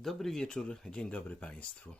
Dobry wieczór, dzień dobry Państwu.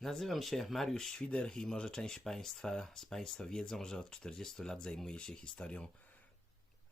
Nazywam się Mariusz Świder i może część Państwa z Państwa wiedzą, że od 40 lat zajmuję się historią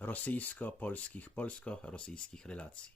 rosyjsko-polskich, polsko-rosyjskich relacji.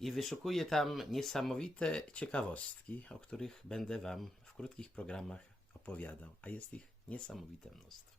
I wyszukuję tam niesamowite ciekawostki, o których będę Wam w krótkich programach opowiadał, a jest ich niesamowite mnóstwo.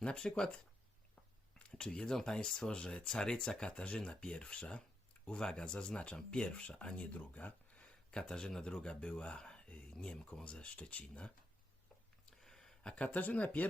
Na przykład, czy wiedzą Państwo, że caryca Katarzyna I, uwaga, zaznaczam, pierwsza, a nie druga, Katarzyna II była y, Niemką ze Szczecina, a Katarzyna I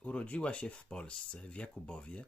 urodziła się w Polsce, w Jakubowie,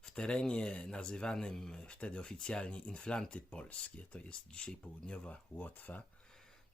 w terenie nazywanym wtedy oficjalnie Inflanty Polskie, to jest dzisiaj południowa Łotwa.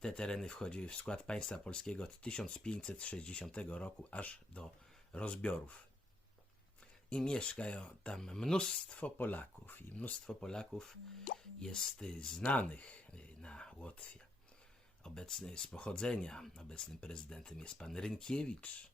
Te tereny wchodziły w skład państwa polskiego od 1560 roku aż do rozbiorów. I mieszka tam mnóstwo Polaków, i mnóstwo Polaków jest y, znanych y, na Łotwie. Obecny z pochodzenia, obecnym prezydentem jest pan Rynkiewicz,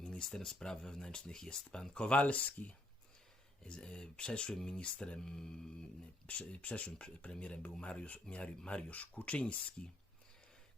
ministrem spraw wewnętrznych jest pan Kowalski, y, przeszłym ministrem, prze- przeszłym pre- premierem był Mariusz, Mariusz Kuczyński,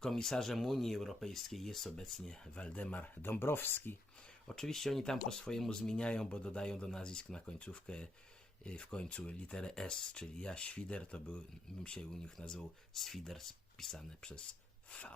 komisarzem Unii Europejskiej jest obecnie Waldemar Dąbrowski. Oczywiście oni tam po swojemu zmieniają, bo dodają do nazwisk na końcówkę y, w końcu literę S, czyli ja Świder, to był, bym się u nich nazywał Swider spisane przez V.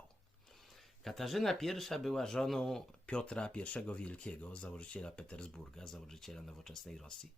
Katarzyna I była żoną Piotra I Wielkiego, założyciela Petersburga, założyciela nowoczesnej Rosji,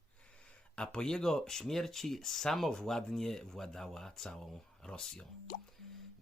a po jego śmierci samowładnie władała całą Rosją.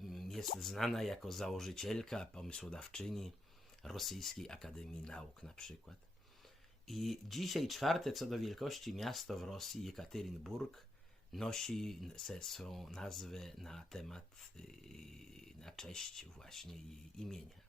Mm, Jest znana jako założycielka, pomysłodawczyni Rosyjskiej Akademii Nauk na przykład. I dzisiaj czwarte co do wielkości miasto w Rosji, Jekaterynburg, nosi swą nazwę na temat, yy, na cześć właśnie jej imienia.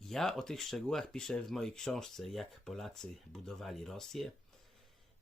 Ja o tych szczegółach piszę w mojej książce Jak Polacy budowali Rosję.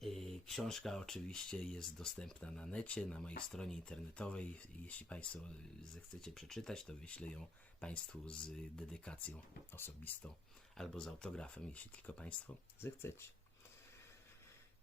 Yy, Książka oczywiście jest dostępna na necie, na mojej stronie internetowej. Jeśli Państwo zechcecie przeczytać, to wyślę ją Państwu z dedykacją osobistą albo z autografem, jeśli tylko Państwo zechcecie.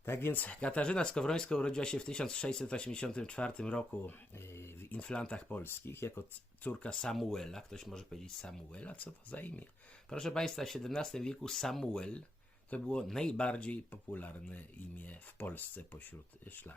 Tak więc Katarzyna Skowrońska urodziła się w 1684 roku yy, w Inflantach Polskich jako córka Samuela. Ktoś może powiedzieć Samuela, co to za imię? Proszę Państwa, w XVII wieku Samuel to było najbardziej popularne imię w Polsce pośród szlachty.